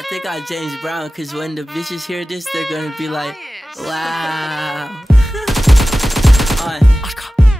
I think I James Brown, cause when the bitches hear this, they're gonna be like, wow.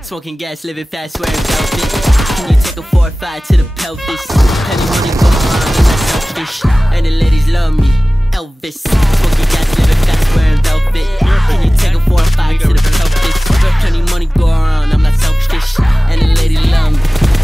smoking gas, living fast, wearing velvet. Can you take a four or five to the pelvis? Penny money go on, I'm not selfish. And the ladies love me, Elvis. Smoking gas, living fast, wearing velvet. Can you take a four or five to the pelvis? Plenty money go around, I'm not selfish. And the ladies love me,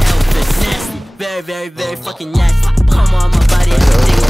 Elvis. Nasty, very, very, very fucking nasty. Come on, my body, everything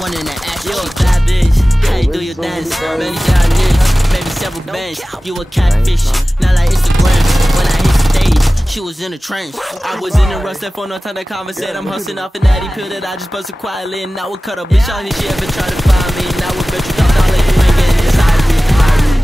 one in the ass. You a bad bitch, how you do your dance? Many got niggas, maybe several bands. You a catfish, not like Instagram. When I hit stage, she was in a trance. I was in a rush, that phone no time to conversate. I'm hustling off an addy pill that I just busted quietly, and I would cut a bitch out here. She ever try to find me, and I would bet you top dollar you ain't getting inside me.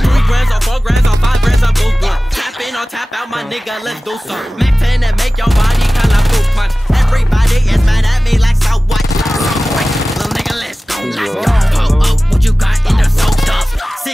Three grands or four grands or five grands, I boot one. Tap in or tap out, my nigga, let's do some. Mac 10 that make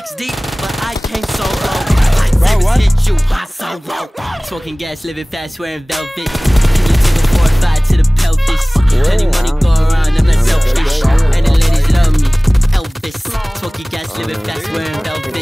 Six deep, but I came so low. Like what? hit you hot so low. Smoking gas, living fast, wearing velvet. Can you take a four, five to the pelvis? Plenty money go around, I'm not selfish. And the ladies love me, Elvis. Smoking gas, living fast, wearing velvet.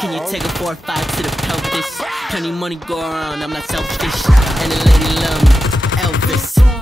Can you take a four five to the pelvis? Plenty money go around, I'm not selfish. And the lady love me,